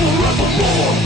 forevermore.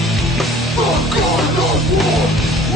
The god of war,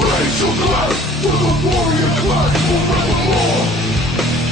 raise your glass to the warrior class forevermore.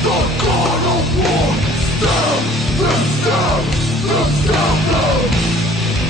The god of war, stab them, stab them, stab them.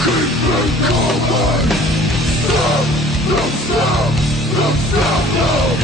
Keep coming. Stab them, stab them, stab them.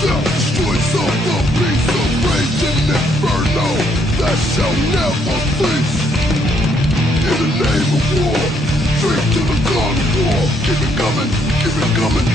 Down the of a piece of rage inferno that shall never cease. In the name of war, drink to the war. Keep it coming, keep it coming.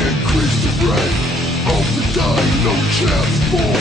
Increase the no chance for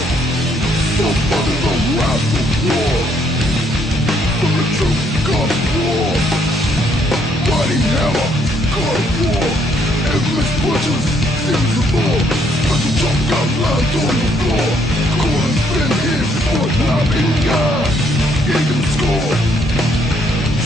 some other the wrath of war. From the truth, war. Mighty hammer, of war Infamous butchers, seems the more Special chunk out loud on the floor. Corners been hit, but not in God Even score.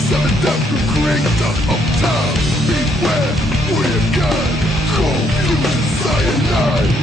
Seven death the creator of time. Beware, we're God. Confusion, cyanide.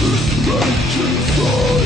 Systematic genocide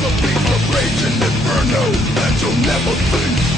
the beast of rage and inferno That you'll never cease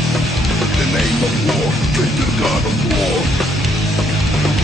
the name of war, drink the god of war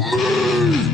me!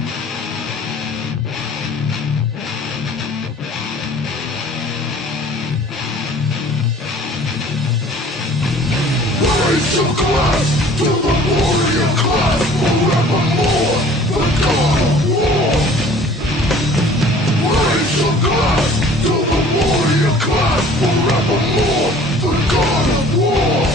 Raise your glass to the warrior class